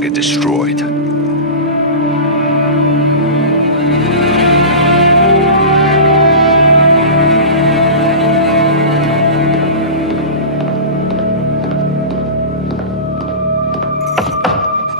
Target destroyed.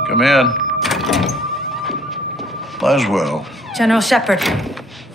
Come in. Laswell. General Shepherd.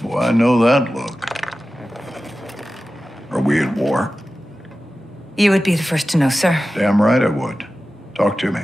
Well, I know that look. Are we at war? You would be the first to know, sir. Damn right I would. Talk to me.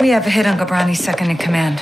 We have a hit on Ghorbrani's second in command.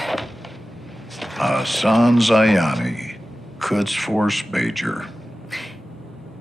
Hassan Zyani, Quds Force Major,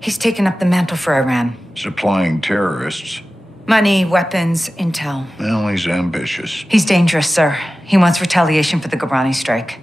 He's taken up the mantle for Iran. supplying terrorists. Money, weapons, intel. Well, he's ambitious. He's dangerous, sir. He wants retaliation for the Ghobrani strike.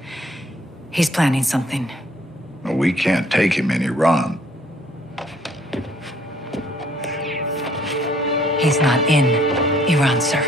He's planning something. Well, we can't take him in Iran. He's not in Iran, sir.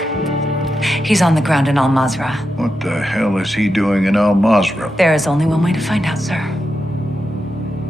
He's on the ground in Al Mazrah. What the hell is he doing in Al Mazrah? There is only one way to find out, sir.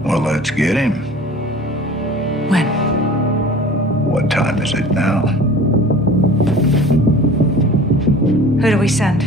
Well, let's get him. When? What time is it now? Who do we send?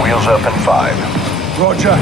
Wheels up in five. Roger.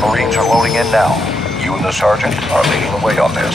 Marines are loading in now. You and the sergeant are leading the way on this.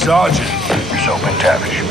Sergeant. Soap MacTavish.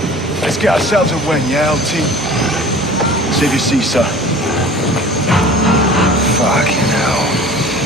Let's get ourselves a win, yeah, LT? team? Save your seat, sir. Fucking hell.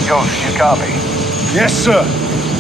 Ghost, you copy? Yes, sir.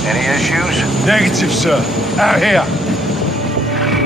Any issues? Negative, sir. Out here.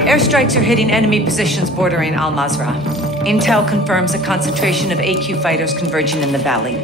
Airstrikes are hitting enemy positions bordering Al Mazrah. Intel confirms a concentration of AQ fighters converging in the valley.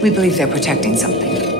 We believe they're protecting something.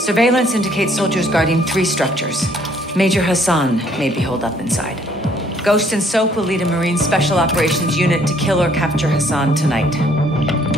Surveillance indicates soldiers guarding three structures. Major Hassan may be holed up inside. Ghost and Soap will lead a Marine Special Operations unit to kill or capture Hassan tonight.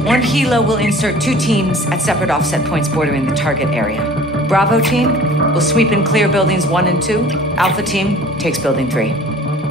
One Hilo will insert two teams at separate offset points bordering the target area. Bravo team will sweep and clear buildings one and two. Alpha team takes building three.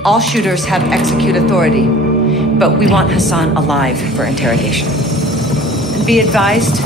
All shooters have execute authority, but we want Hassan alive for interrogation. And be advised,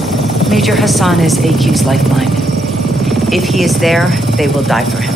Major Hassan is AQ's lifeline. If he is there, they will die for him.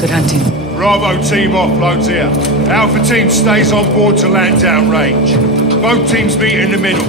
Good hunting. Bravo team offloads here. Alpha team stays on board to land down range. Both teams meet in the middle.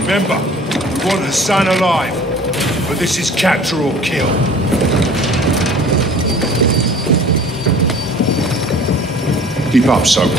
Remember, we want Hassan alive. But this is capture or kill. Keep up, Soap.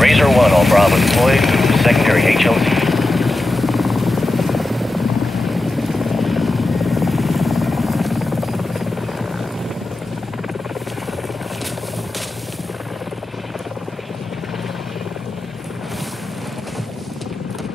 Razor 1, all Bravo deployed. Secondary HLT.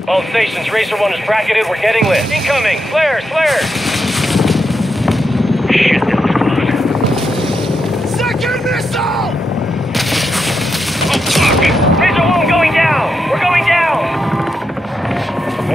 All stations, Razor 1 is bracketed. We're getting lit. Incoming! Flares! Flares! Shit, that was close. Second missile! Oh, fuck! Razor 1 going down! We're going down!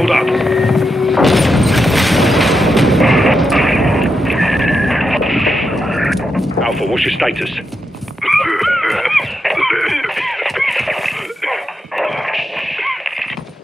Hold up. Alpha, what's your status?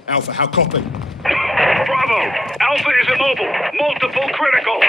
Alpha, how copy? Bravo! Alpha is immobile. Multiple critical.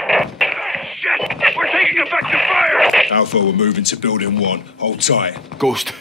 Shit! We're taking effective fire! Alpha, we're moving to building one. Hold tight. Ghost,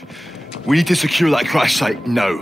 we need to secure that crash site now.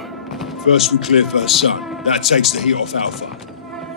First, we clear for Hassan. That takes the heat off Alpha.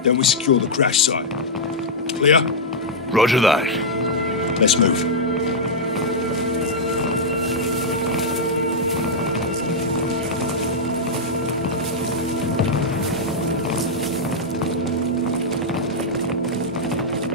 Then we secure the crash site. Clear? Roger that. Let's move.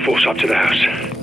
Force up to the house.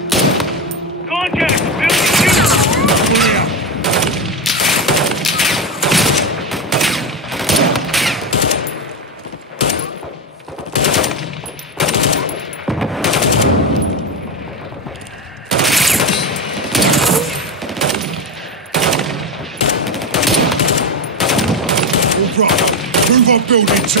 On building two.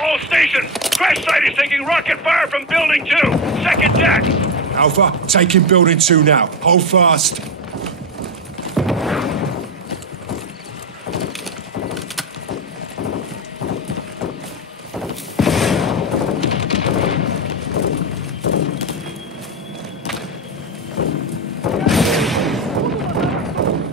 All station! Crash site is taking rocket fire from building two! Second deck! Alpha, taking building two now. Hold fast.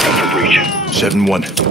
Alpha breach. 7-1, moving interior. Pushing up the second deck. 7-1, moving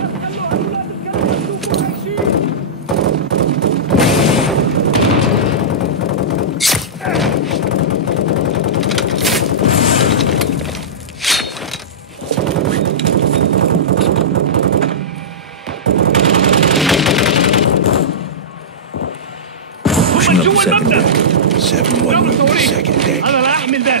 second deck. انا لا احمل ده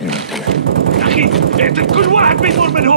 Hang on there. يا اخي اقتل كل واحد بيمر من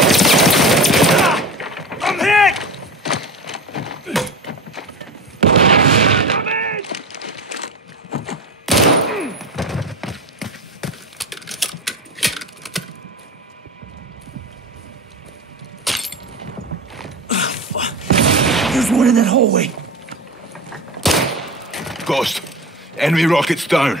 enemy rockets down.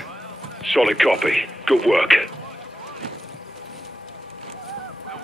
Solid copy. Good work. The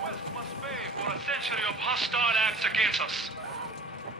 West must pay for a century of hostile acts against us.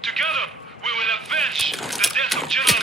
Together, we will avenge the death of General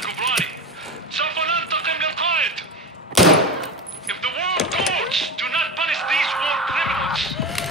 If the world courts do not punish these war criminals,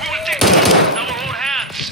we will take them in our own hands.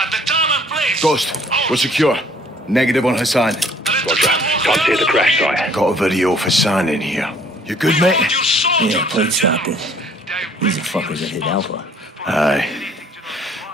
At the time and place... Ghost, we're secure. Negative on Hassan. Roger. Can't see the crash site. Got a video of Hassan in here. You good, mate? Yeah, plate stopped it. These are fuckers that hit Alpha. Aye.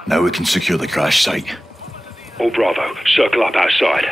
Now we can secure the crash site. All Bravo, circle up outside.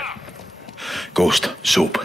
Ghost, Soap.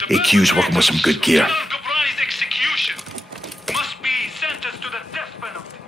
AQ's working with some good gear. General Ghorbrani's execution must be sentenced to the death penalty.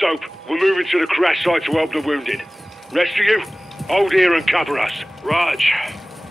Soap, we're moving to the crash site to help the wounded. Rest of you, hold here and cover us. Raj.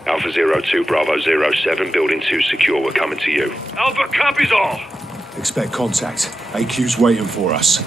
Alpha Zero Two Bravo Zero Seven, Building 2 secure. We're coming to you. Alpha copies all. Expect contact. AQ's waiting for us.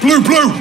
Blue, blue!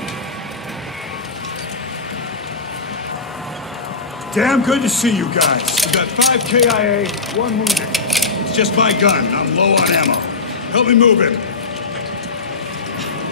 Damn good to see you guys. We got five KIA, one wounded. It's just my gun. I'm low on ammo. Help me move him.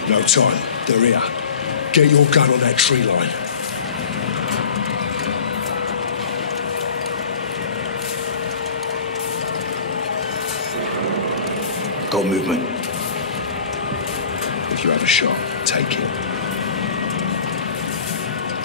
No time. They're here. Get your gun on that tree line. Got movement. If you have a shot, take it.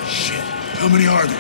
Shit. How many are there?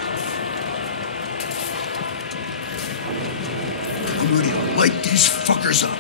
I'm ready to light these fuckers up.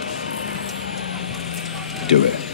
Do it.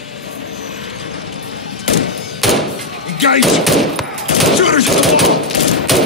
Shooters to the wall!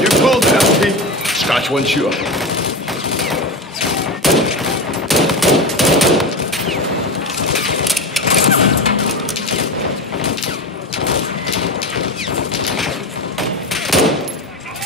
You're called LP. Scratch one shooter.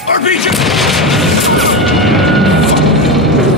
RPG!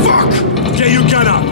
Fuck! Get your gun up.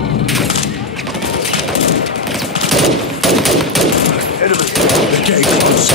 They're getting close.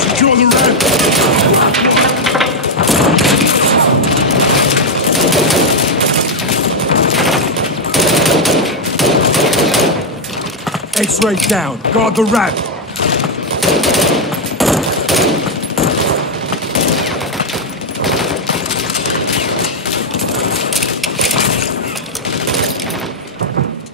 Secure the ramp. X-ray down. Guard the ramp.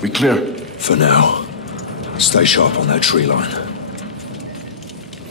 We clear? For now. Stay sharp on that tree line.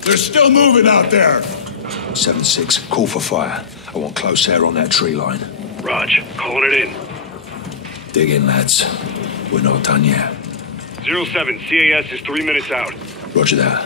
They're still moving out there! 7-6, call for fire. I want close air on that tree line. Raj, calling it in. Dig in, lads. We're not done yet. 07, CAS is three minutes out. Roger that.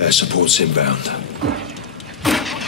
Air support's inbound.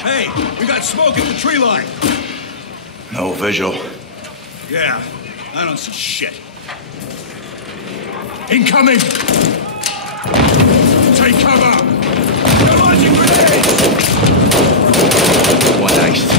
Hey, we got smoke at the tree line! No visual. Yeah, I don't see shit. Incoming! Take cover! They're launching grenades! One iced.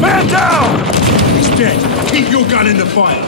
Man down! He's dead. Keep your gun in the fire.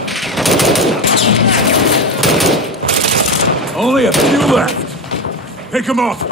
Only a few left. Pick 'em off.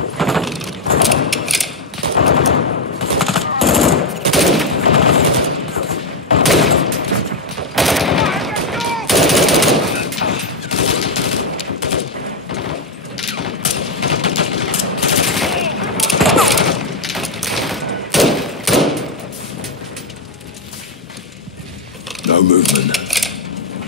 No movement.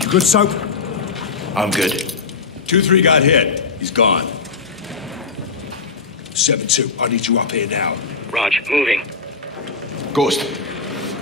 You good, Soap? I'm good. 2-3 got hit. He's gone. 7-2, I need you up here now. Raj, moving. Ghost,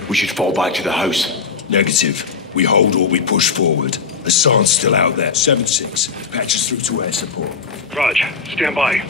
we should fall back to the house. Negative. We hold or we push forward. Hassan's still out there. 7-6. Patch us through to air support. Raj, stand by.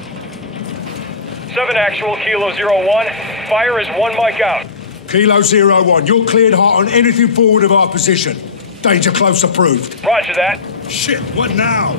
7 actual, Kilo Zero 01. Fire is one mic out. Kilo Zero One, you're cleared hot on anything forward of our position. Danger close approved. Roger that. Shit, what now?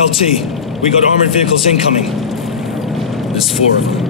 LT, we got armored vehicles incoming. There's four of them.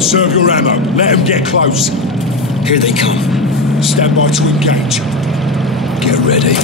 Serve your ammo. Let them get close. Here they come. Stand by to engage. Get ready.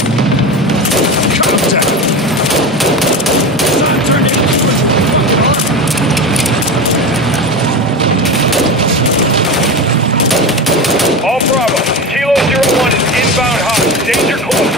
Cut 'em down. All Bravo. Kilo Zero 01 is inbound hot. Danger close.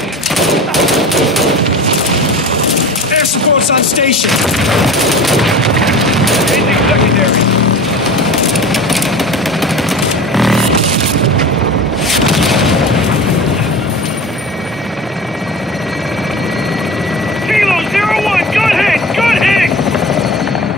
Air support's on station. Changing secondary. Kilo Zero 01, good hit, good hit!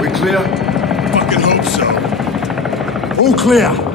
We clear? Fucking hope so. All clear.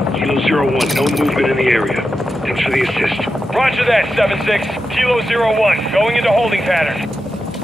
Kilo Zero 01, no movement in the area. Thanks for the assist. Roger that, 7-6. Kilo Zero 01, going into holding pattern.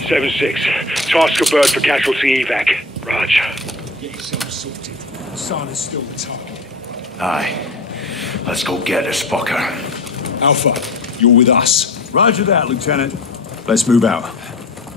7-6, task a bird for casualty evac. Raj, Get yourself sorted. Sun is still the target. Aye. Let's go get this fucker. Alpha, you're with us. Roger that, Lieutenant. Let's move out.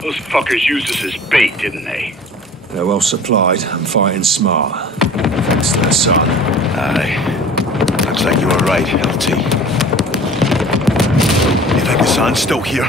those fuckers used us as bait, didn't they? They're well supplied and fighting smart. Thanks to their son. Aye. Looks like you were right, LT. You think the sun's still here?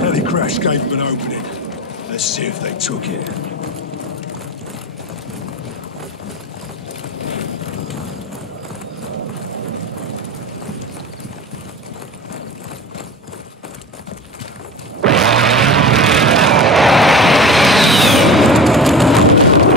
Heli crash gave them an opening. Let's see if they took it.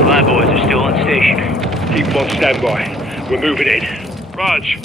My boys are still on station. Keep them on standby. We're moving in. Raj,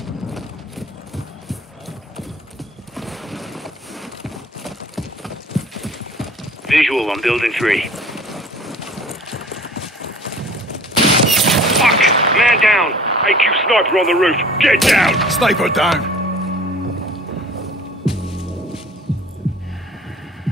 Visual on building three. fuck! Man down! AQ sniper on the roof. Get down! Sniper down.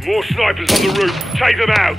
More snipers on the roof. Take them out.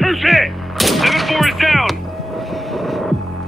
Who's hit? 7-4 is down.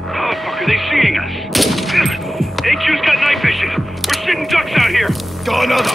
How the fuck are they seeing us? AQ's got night vision. We're sitting ducks out here. Got another.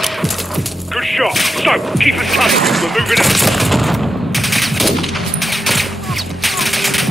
Good shot. So, keep us coming. We're moving out.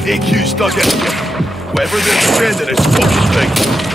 AQ's dug it. Whatever they're is fucking big.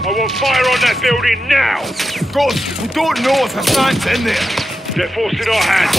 I want fire on that building now! Ghost, we don't know if Hassan's in there. They're forcing our hand.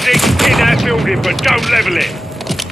7-6, in that building, but don't level it!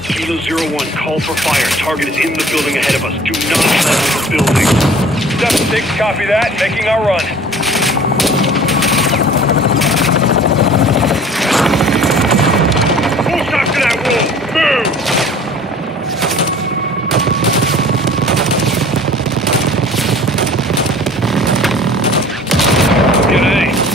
Kilo Zero One, call for fire. Target is in the building ahead of us. Do not level the building. 7-6, copy that. Making our run.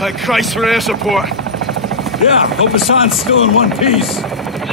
Thank Christ for air support. Yeah, hope Hassan's still in one piece.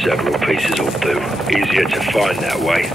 Several pieces will do. Easier to find that way.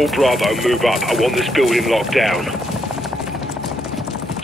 All Bravo, move up. I want this building locked down.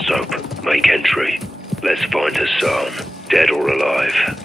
Soap, make entry. Let's find Hassan, dead or alive.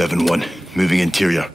Seven one, moving interior.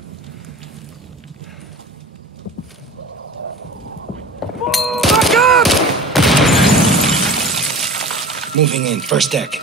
Moving in, first deck.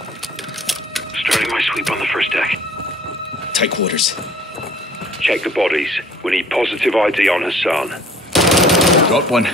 Starting my sweep on the first deck. Tight quarters. Check the bodies. We need positive ID on Hassan. Got one.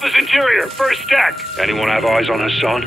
Alpha's interior, first deck. Anyone have eyes on Hassan?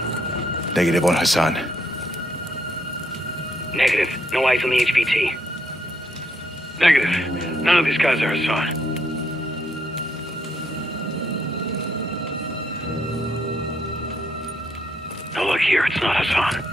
Negative on Hassan. Negative. No eyes on the HVT. Negative. None of these guys are Hassan. No, look here. It's not Hassan.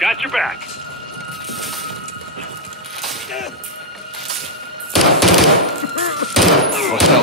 Got your back.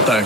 Hostile down.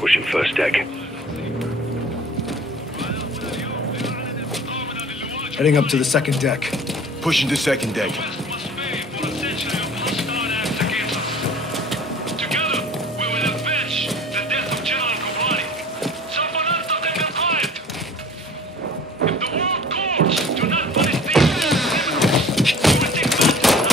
Pushing first deck. Heading up to the second deck. Pushing to second deck.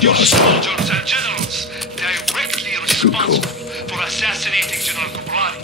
Your soldiers and generals directly responsible for assassinating General Ghorbrani.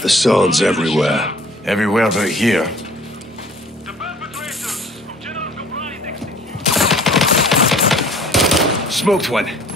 The sun's everywhere. Everywhere but here. The perpetrators everywhere, everywhere Ghorbrani's here. Smoked one.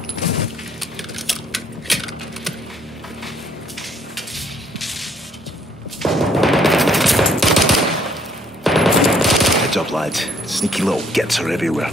Lads. Sneaky little gets are everywhere.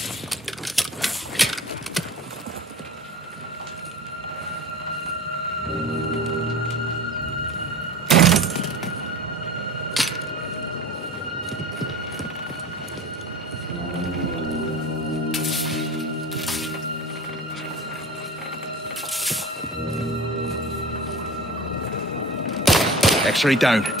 X-ray down.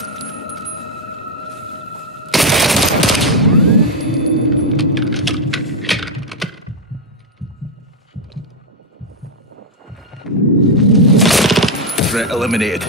Threat eliminated.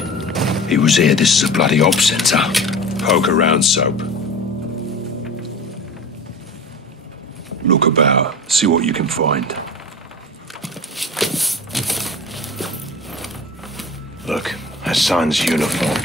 He was here. This is a bloody op center. Poke around, Soap. Look about. See what you can find. Look, Hassan's uniform.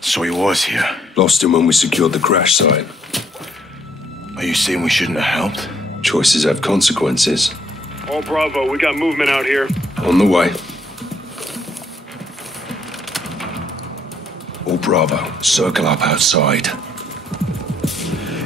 So he was here. Lost him when we secured the crash site. Are you saying we shouldn't have helped? Choices have consequences. All Bravo, we got movement out here. On the way. Bravo, circle up outside.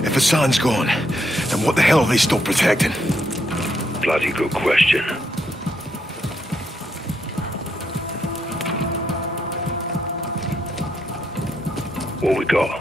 If Hassan's gone, then what the hell are they still protecting? Bloody good question. What we got?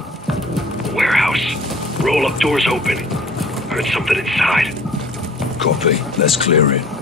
Warehouse. Roll up doors open. Heard something inside. Copy. Let's clear it.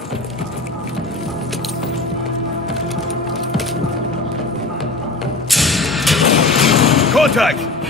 Contact!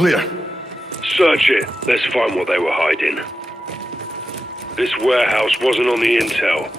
Clear. Search it. Let's find what they were hiding. This warehouse wasn't on the intel.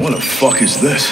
What the fuck is this?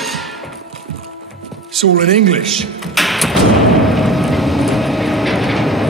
It's all in English.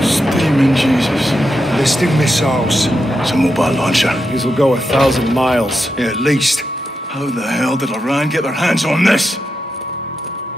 Steaming Jesus. Ballistic missiles. It's a mobile launcher. These will go a thousand miles. Yeah, at least. How the hell did Iran get their hands on this?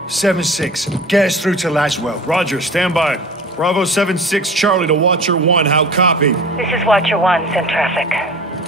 7-6. gas through to Laswell. Roger, stand by. Bravo 7-6 Charlie to Watcher 1. How copy? This is Watcher 1, send traffic.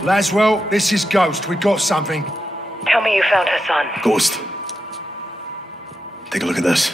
Laswell, this is Ghost. We got something. Tell me you found Hassan. Ghost. Take a look at this.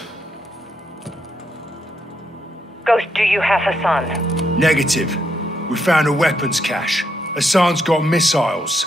Ghost, do you have Hassan? Negative. We found a weapons cache. Hassan's got missiles.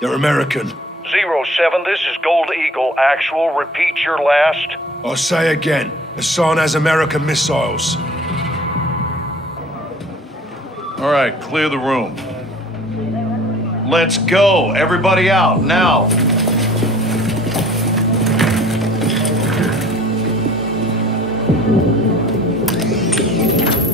They're American. Zero 07, this is Gold Eagle. Actual, repeat your last. I'll say again. Hassan has American missiles. All right, clear the room. Let's go. Everybody out, now.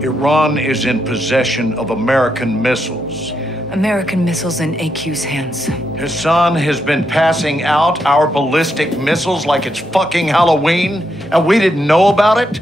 Iran is in possession of American missiles. American missiles in AQ's hands. Hassan has been passing out our ballistic missiles like it's fucking Halloween, and we didn't know about it?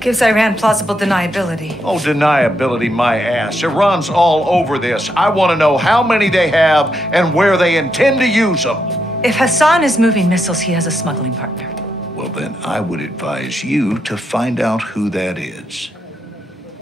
Gives Iran plausible deniability. Oh, deniability, my ass. Iran's all over this. I want to know how many they have and where they intend to use them. If Hassan is moving missiles, he has a smuggling partner. Well, then I would advise you to find out who that is.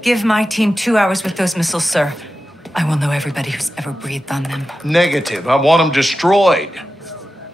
Give my team two hours with those missiles, sir. I will know everybody who's ever breathed on them. Negative. I want them destroyed.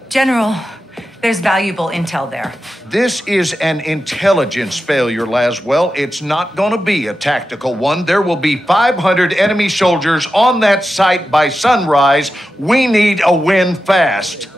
General, there's valuable intel there. This is an intelligence failure, Laswell. It's not going to be a tactical one. There will be 500 enemy soldiers on that site by sunrise. We need a win fast.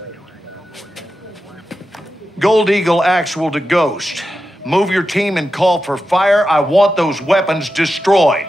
Gold Eagle actual to Ghost. Move your team and call for fire. I want those weapons destroyed.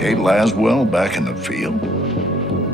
Kate Laswell back in the field.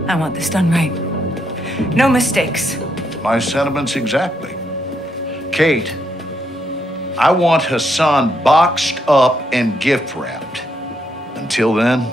I want this done right. No mistakes. My sentiments exactly. Kate, I want Hassan boxed up and gift wrapped. Until then,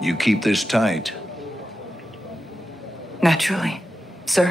you keep this tight. Naturally, sir.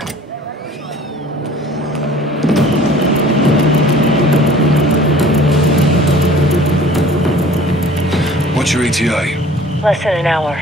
What's your ETA? Less than an hour.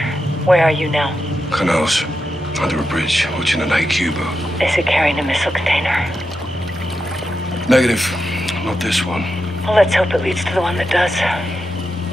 Where are you now? Canals. Under a bridge, watching an AQ boat. Is it carrying a missile container? Negative. Not this one. Well, let's hope it leads to the one that does.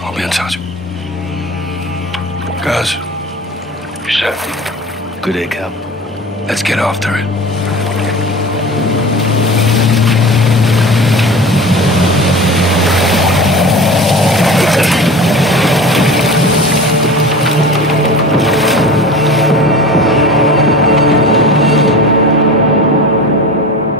I'll be in touch. Guys. You set? Good day, Cap. Let's get after it.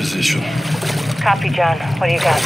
Position. Copy, John. What do you got?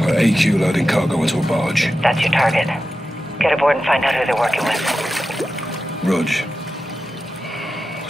We're AQ loading cargo into a barge. That's your target. Get aboard and find out who they're working with. Rudge.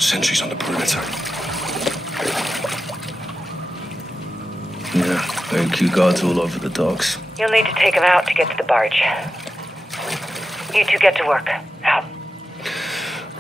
Sentries on the perimeter. Yeah, AQ guards all over the docks. You'll need to take them out to get to the barge. You two get to work. Out.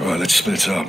All right, let's split up.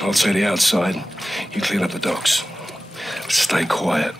I'll take the outside. You clean up the docks. Stay quiet.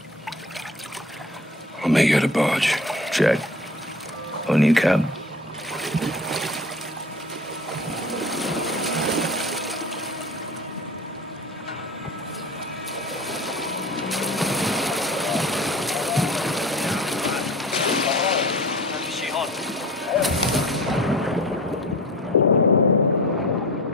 I'll meet you at the barge. Check. On you, Cap.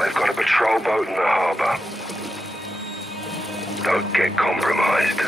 They've got a patrol boat in the harbour. Don't get compromised.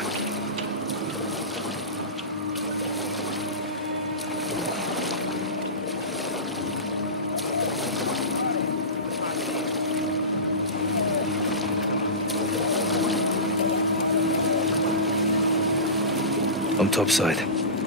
On topside.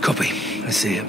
Copy. I see it.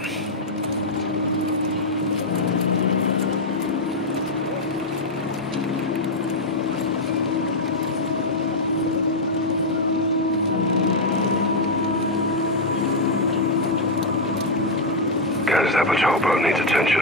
Gaz, that patrol boat needs attention.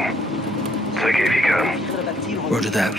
Take it if you can. Roger that.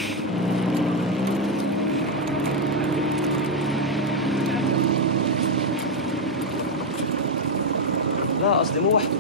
لا قصدي مو وحده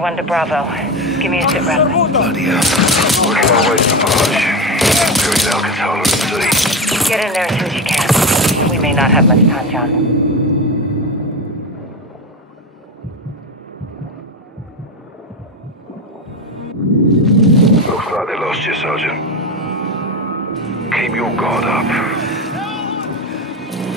1 to Bravo. Give me a sit rep. Bloody hell. Working our way to the City. Get in there as soon as you can. We may not have much time, John.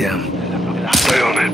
Enemy down. Stay on it.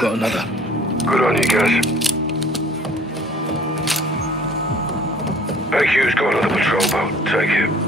Got another. Good on you, guys. AQ's got another patrol boat. Take it.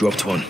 Dropped one.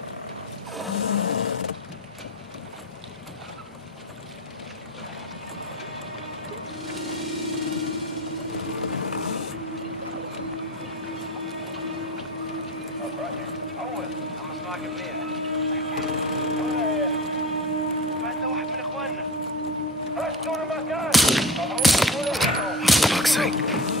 Fuck's sake.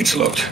Gates locked.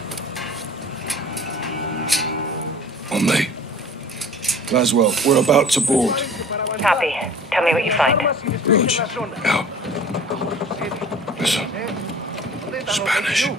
On me. Laswell, we're about to board. Copy. Tell me what you find. Rog, out. Listen. Spanish.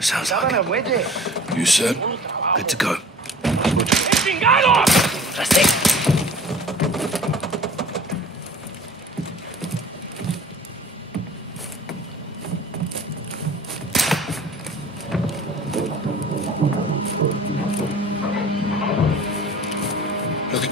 Sounds like it. You said? Good to go. Look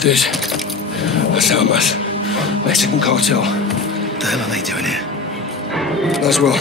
at this. That's Almas. Mexican cartel. The hell are they doing here? Laswell,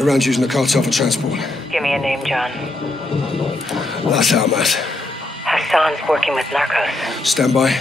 around using the cartel for transport. Give me a name, John. Las Almas. Hassan's working with narcos. Stand by.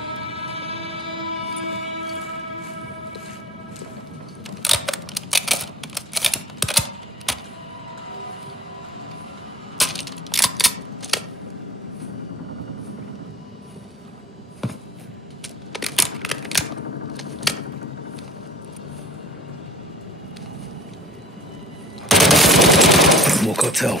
Cartel.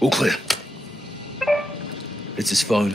All clear. It's his phone.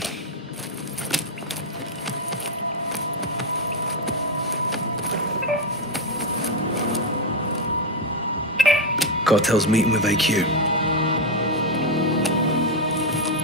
Cartel's meeting with AQ.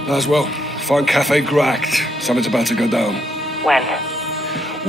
As well. find Cafe Gracht. Something's about to go down. When?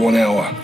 One hour.